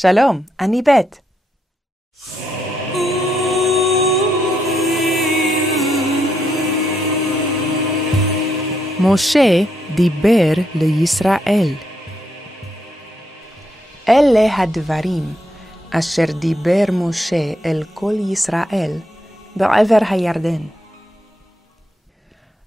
שלום, אני בית. משה דיבר לישראל. אלה הדברים אשר דיבר משה אל כל ישראל בעבר הירדן.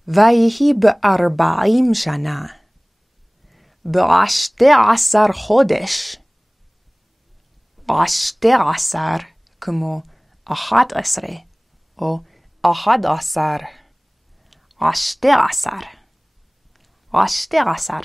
ויהי בארבעים שנה, בעשתי עשר חודש, עשתי עשר כמו אחת עשרה, או אחד עשר, עשתי עשר, עשתי עשר.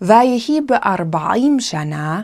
ויהי בארבעים שנה,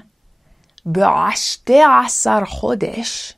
בעשתי עשר חודש,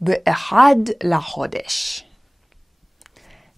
באחד לחודש.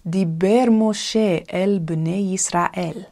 דיבר משה אל בני ישראל.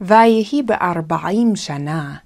ויהי בארבעים שנה,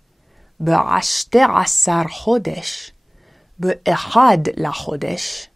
בעשתי עשר חודש, באחד לחודש,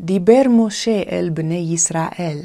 דיבר משה אל בני ישראל.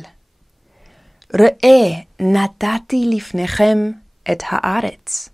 ראה, נתתי לפניכם את הארץ,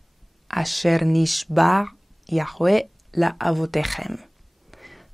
אשר נשבע יהוה לאבותיכם,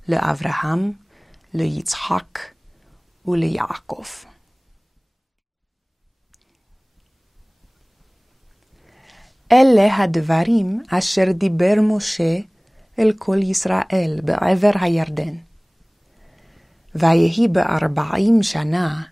לאברהם, ליצחק וליעקב. אלה הדברים אשר דיבר משה אל כל ישראל בעבר הירדן. ויהי בארבעים שנה,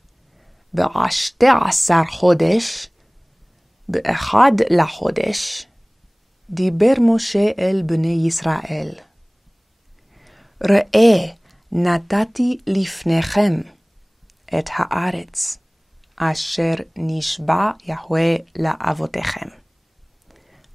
בעשתי עשר חודש, באחד לחודש, דיבר משה אל בני ישראל. ראה, נתתי לפניכם את הארץ, אשר נשבע יהוה לאבותיכם,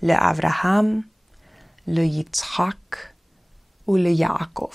לאברהם, ליצחק וליעקב.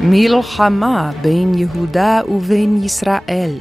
מלחמה בין יהודה ובין ישראל.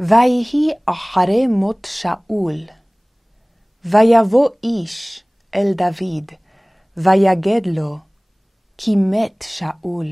ויהי אחרי מות שאול, ויבוא איש אל דוד, ויגד לו, כי מת שאול.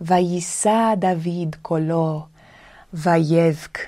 ויישא דוד קולו, ויבק.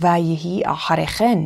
ויהי אחרי כן,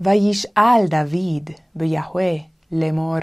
וישאל דוד ביהוה לאמור,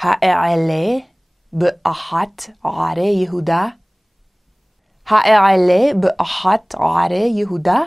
האעלה באחת ערי יהודה? האעלה באחת ערי יהודה?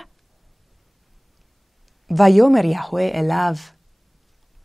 ויאמר יהוה אליו,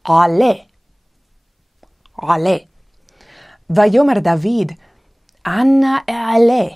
עלה, עלה. ויאמר דוד, אנה אעלה?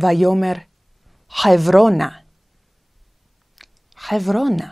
ויאמר, חברונה, חברונה.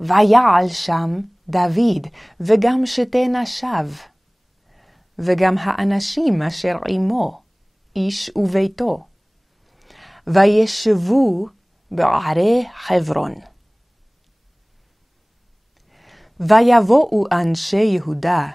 ויעל שם דוד, וגם שתי נשיו, וגם האנשים אשר עמו, איש וביתו, וישבו בערי חברון. ויבואו אנשי יהודה,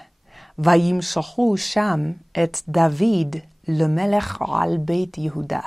וימשכו שם את דוד למלך על בית יהודה.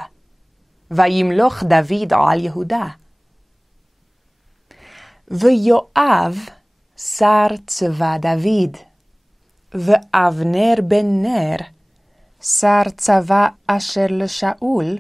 וימלוך דוד על יהודה. ויואב שר צבא דוד, ואבנר בן נר, שר צבא אשר לשאול,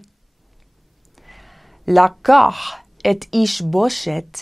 לקח את איש בושת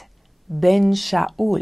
בן שאול,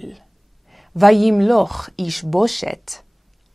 וימלוך איש בושת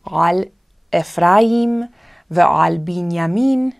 על אפרים ועל בנימין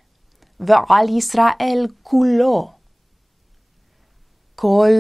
ועל ישראל כולו. כל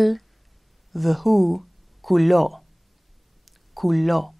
והוא כולו. כולו.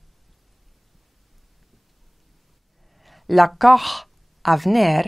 לקח אבנר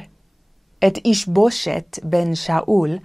את איש בושת בן שאול,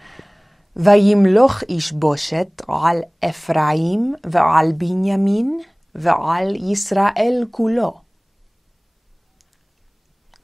וימלוך איש בושת על אפרים ועל בנימין ועל ישראל כולו.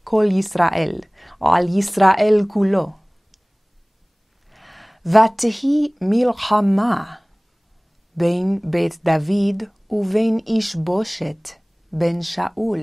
כל ישראל, על ישראל כולו. ותהי מלחמה בין בית דוד ובין איש בושת בן שאול.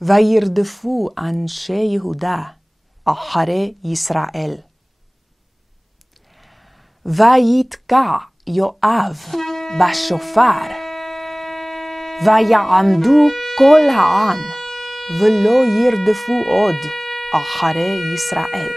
וירדפו אנשי יהודה אחרי ישראל. ויתקע יואב בשופר, ויעמדו כל העם, ולא ירדפו עוד אחרי ישראל.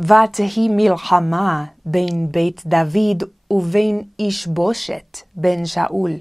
ותהי מלחמה בין בית דוד ובין איש בושת בן שאול.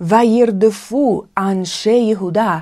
וירדפו אנשי יהודה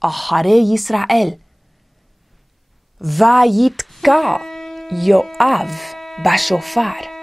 אחרי ישראל. ויתקע יואב בשופר,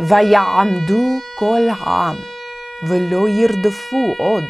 ויעמדו כל העם, ולא ירדפו עוד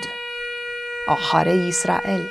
אחרי ישראל.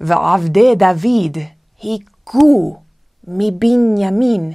ועבדי דוד היכו מבנימין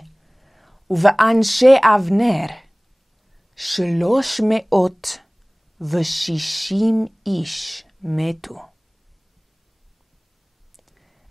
ובאנשי אבנר שלוש מאות ושישים איש מתו.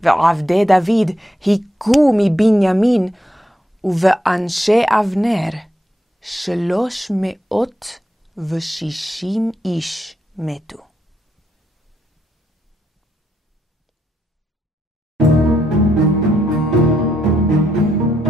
ועבדי דוד היכו מבנימין ובאנשי אבנר שלוש מאות ושישים איש מתו.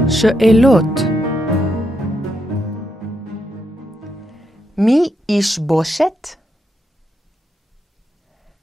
שאלות מי איש בושת?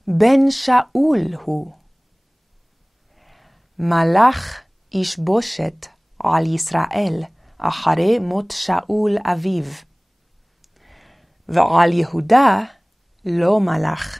בן שאול הוא. מלך איש בושת על ישראל אחרי מות שאול אביו. ועל יהודה לא מלך,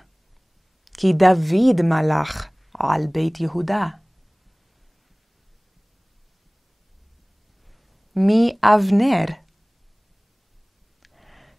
כי דוד מלך על בית יהודה. מאבנר.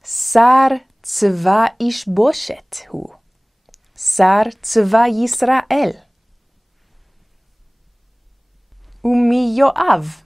שר צבא איש בושת הוא, שר צבא ישראל. ומיואב.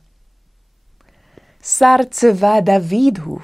שר צבא דוד הוא,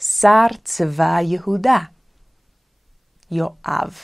שר צבא יהודה. יואב.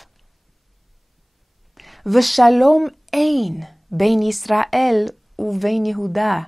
ושלום אין בין ישראל ובין יהודה,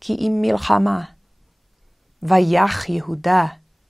כי אם מלחמה. ויח יהודה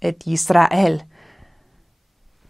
את ישראל.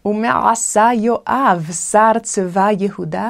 ומעשה יואב שר צבא יהודה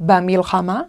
במלחמה?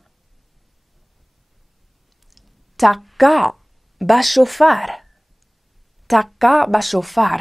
תקע בשופר, תקע בשופר,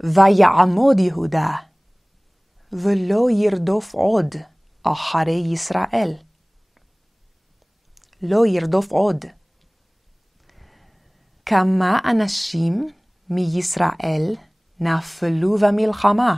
ויעמוד יהודה, ולא ירדוף עוד אחרי ישראל. לא ירדוף עוד. כמה אנשים מישראל נפלו במלחמה?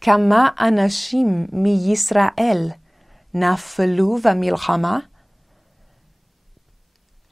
כמה אנשים מישראל נפלו במלחמה?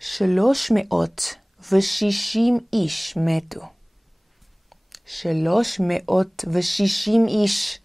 שלוש מאות ושישים איש מתו. שלוש מאות ושישים איש.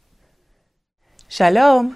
שלום.